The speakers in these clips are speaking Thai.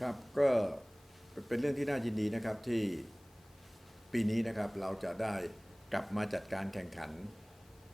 ครับก็เป็นเรื่องที่น่ายินดีนะครับที่ปีนี้นะครับเราจะได้กลับมาจัดการแข่งขัน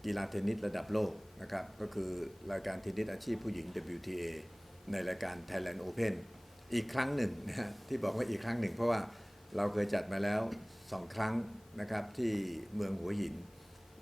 กีฬาเทนนิสระดับโลกนะครับก็คือรายการเทนนิสอาชีพผู้หญิง WTA ในรายการ Thailand Open อีกครั้งหนึ่งนะที่บอกว่าอีกครั้งหนึ่ง เพราะว่าเราเคยจัดมาแล้วสองครั้งนะครับที่เมืองหัวหิน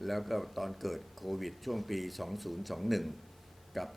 แล้วก็ตอนเกิดโควิดช่วงปี 2021 กับ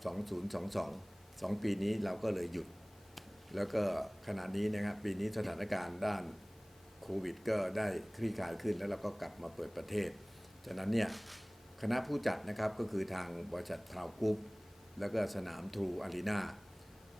2022 2 ปีนี้เราก็เลยหยุด แล้วก็ขณะนี้นะครับปีนี้สถานการณ์ด้านโควิด ก็ได้คลี่คลายขึ้นแล้วเราก็กลับมาเปิดประเทศ ฉะนั้นเนี่ยคณะผู้จัดนะครับก็คือทางบริษัทพราวกรุ๊ปแล้วก็สนามทรูอารีนา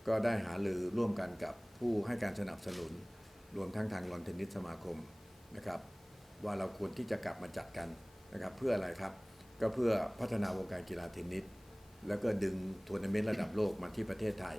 ก็ได้หารือร่วมกันกับผู้ให้การสนับสนุน รวมทั้งทางลอนเทนนิสสมาคมนะครับ ว่าเราควรที่จะกลับมาจัดกันนะครับ เพื่ออะไรครับ ก็เพื่อพัฒนาวงการกีฬาเทนนิสแล้วก็ดึงทัวร์นาเมนต์ระดับโลกมาที่ประเทศไทย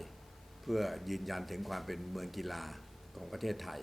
พื่อยืนยันถึงความเป็นเมืองกีฬาของประเทศไทย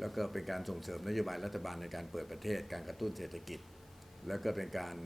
แล้วก็เป็นการส่งเสริมนโยบายรัฐบาลในการเปิดประเทศ การกระตุ้นเศรษฐกิจ แล้วก็เป็นการ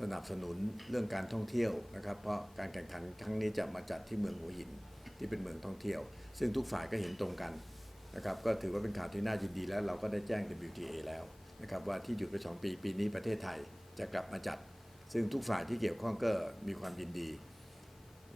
สนับสนุนเรื่องการท่องเที่ยวนะครับ เพราะการแข่งขันครั้งนี้จะมาจัดที่เมืองหัวหินที่เป็นเมืองท่องเที่ยว ซึ่งทุกฝ่ายก็เห็นตรงกันนะครับก็ถือว่าเป็นข่าวที่น่ายินดีแล้วเราก็ได้แจ้ง WTA แล้วนะครับว่าที่หยุดไปสองปีปีนี้ประเทศไทยจะกลับมาจัด ซึ่งทุกฝ่ายที่เกี่ยวข้องก็มีความยินดี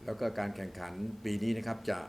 แล้วก็การแข่งขันปีนี้นะครับจะ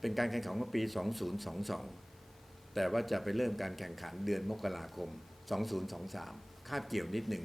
เป็นการแข่งขันของปี 2022 แต่ว่าจะไปเริ่มการแข่งขันเดือนมกราคม 2023 คาบเกี่ยวนิดหนึ่ง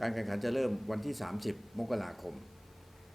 การแข่งขันจะเริ่มวันที่ 30 มกราคม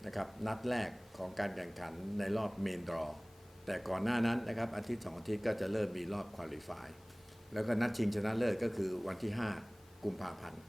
นะครับ นัดแรกของการแข่งขันในรอบเมนดรอ แต่ก่อนหน้านั้นนะครับ อาทิตย์สองอาทิตย์ก็จะเริ่มมีรอบควอลิฟาย แล้วก็นัดชิงชนะเลิศก็คือวันที่ 5 กุมภาพันธ์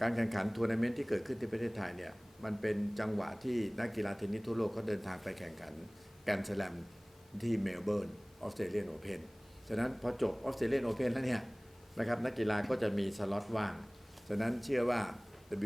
การแข่งขันทัวร์นาเมนต์ที่เกิดขึ้นที่ประเทศไทยเนี่ย มันเป็นจังหวะที่นักกีฬาเทนนิสทั่วโลกเขาเดินทางไปแข่งขัน แกรนด์สแลมที่เมลเบิร์นออสเตรเลียนโอเพนฉะนั้นพอจบออสเตรเลียนโอเพนแล้วเนี่ยนะครับนักกีฬาก็จะมีสล็อตว่าง ฉะนั้นเชื่อว่า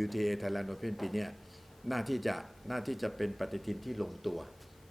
WTA Thailand Open ปีนี้หน้าที่จะหน้าที่จะเป็นปฏิทินที่ลงตัว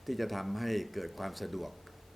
ที่จะทำให้เกิดความสะดวก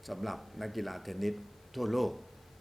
สำหรับนักกีฬาเทนนิสทั่วโลก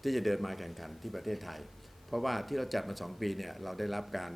ที่จะเดินมาแข่งขันที่ประเทศไทย เพราะว่าที่เราจัดมา 2 ปีเนี่ยเราได้รับการ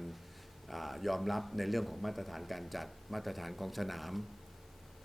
อยอมรับในเรื่องของมาตรฐานการจัดมาตรฐานของสนาม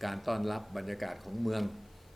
การต้อนรับบรรยากาศของเมือง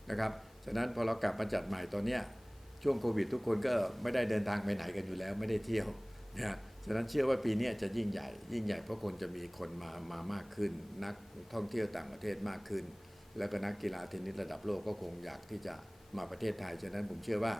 นะครับฉะนั้นพอเรากลับมาจัดใหม่ตอนเนี้ยช่วงโควิด ทุกคนก็ไม่ได้เดินทางไปไหนกันอยู่แล้วไม่ได้เที่ยวนะฉะนั้นเชื่อว่าปีนี้จะยิ่งใหญ่ ยิ่งใหญ่เพราะคนจะมีคนมามามากขึ้น นักท่องเที่ยวต่างประเทศมากขึ้น แล้วก็นักกีฬาเทนนิสระดับโลกก็คงอยากที่จะมาประเทศไทยฉะนั้นผมเชื่อว่า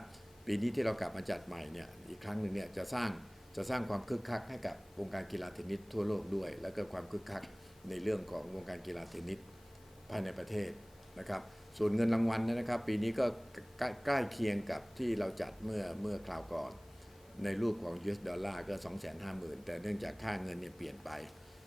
ปีนี้ที่เรากลับมาจัดใหม่เนี่ยอีกครั้งหนึ่งเนี่ยจะสร้างจะสร้างความคึกคักให้กับวงการกีฬาเทนนิสทั่วโลกด้วย แล้วก็ความคึกคักในเรื่องของวงการกีฬาเทนนิส ภายในประเทศนะครับ ส่วนเงินรางวัลนนะครับ ปีนี้ก็ใกล้เคียงกับที่เราจัดเมื่อเมื่อคราวก่อน ในรูปของ US ดอลลาร์ก็ 250,000 แต่เนื่องจากค่าเงินเนี่ยเปลี่ยนไป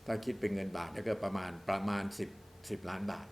ถ้าคิดเป็นเงินบาทก็ประมาณประมาณ 10 10 ล้านบาท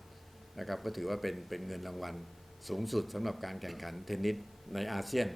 นะครับ ก็ถือว่าเป็นเป็นเงินรางวัลสูงสุดสำหรับการแข่งขันเทนนิสในอาเซียน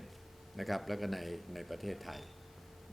นะครับแล้วก็ในในประเทศไทย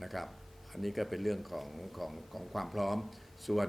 นะครับ อันนี้ก็เป็นเรื่องของของของความพร้อม ส่วน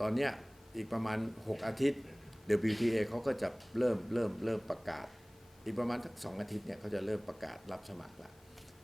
ตอนเนี้ยอีกประมาณ 6 อาทิตย์ WTA เขาก็จะเริ่มเริ่มเริ่มประกาศ อีกประมาณสักสองอาทิตย์เนี่ยเขาจะเริ่มประกาศรับสมัครละ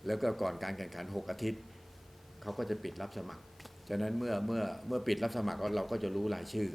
แล้วก็ก่อนการแข่งขัน 6 อาทิตย์เขาก็จะปิดรับสมัครฉะนั้นเมื่อเมื่อเมื่อปิดรับสมัครเราก็จะรู้รายชื่อ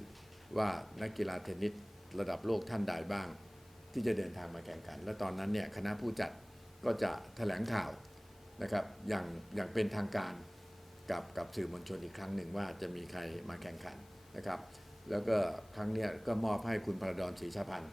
ว่านักกีฬาเทนนิสระดับโลกท่านใดบ้าง ที่จะเดินทางมาแข่งขัน และตอนนั้นเนี่ยคณะผู้จัดก็จะแถลงข่าวนะครับอย่างอย่างเป็นทางการกับกับสื่อมวลชนอีกครั้งหนึ่งว่าจะมีใครมาแข่งขันนะครับ แล้วก็ครั้งเนี้ยก็มอบให้คุณพระดอนศรีชาพันธ์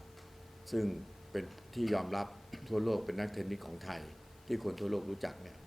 ซึ่งเป็นที่ยอมรับทั่วโลกเป็นนักเทนนิสของไทย ที่คนทั่วโลกรู้จักเนี่ย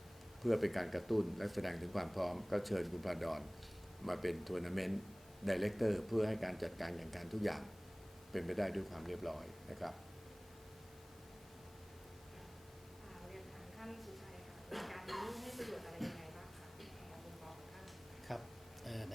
เพื่อเป็นการกระตุ้นและแสดงถึงความพร้อมก็เชิญคุณพระดอนมาเป็นทัวร์นาเมนต์ดีเลกเตอร์เพื่อให้การจัดการแข่งขันทุกอย่างเป็นไปได้ด้วยความเรียบร้อยนะครับ อ่าเรียนถามท่านสุชัยค่ะการนี้ให้ประโยชน์อะไรยังไงบ้างคะในมุมมองของท่าน ครับเอ่อใน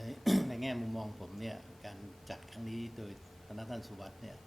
ในแง่ มุมมองผมเนี่ยการจัดครั้งนี้โดยคณะท่านสุวัสด์เนี่ย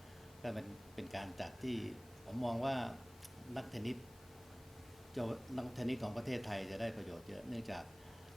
ก็เป็นเป็นการจัดที่ผมมองว่านักเทนนิสจะนักเทนนิสของประเทศไทยจะได้ประโยชน์เยอะเนื่องจาก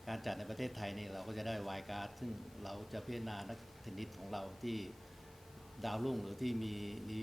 การจัดในประเทศไทยนี่เราก็จะได้วายการ์ดซึ่งเราจะพิจารณานักเทนนิสของเราที่ดาวรุ่งหรือที่มีมี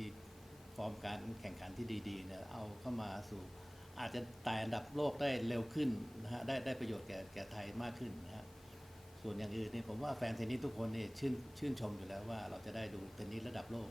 ฟอร์มการแข่งขันที่ดีๆเนี่ยเอาเข้ามาสู่ อาจจะไต่อันดับโลกได้เร็วขึ้นนะฮะได้ได้ประโยชน์แก่แก่ไทยมากขึ้นนะฮะ ส่วนอย่างอื่นเนี่ยผมว่าแฟนเทนนิสทุกคนเนี่ยชื่นชื่นชมอยู่แล้วว่าเราจะได้ดูเทนนิสระดับโลก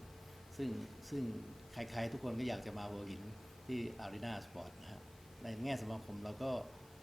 ซึ่งซึ่งใครๆทุกคนก็อยากจะมาหัวหินที่อารีนาสปอร์ตนะฮะในแง่สมาคมเราก็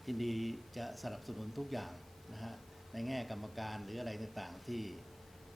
ยินดีจะสนับสนุนทุกอย่างนะฮะในแง่กรรมการหรืออะไรต่างๆที่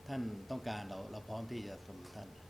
ท่านต้องการเราเราพร้อมที่จะสนับสนุนท่าน